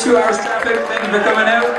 two hours traffic. Thank you for coming out.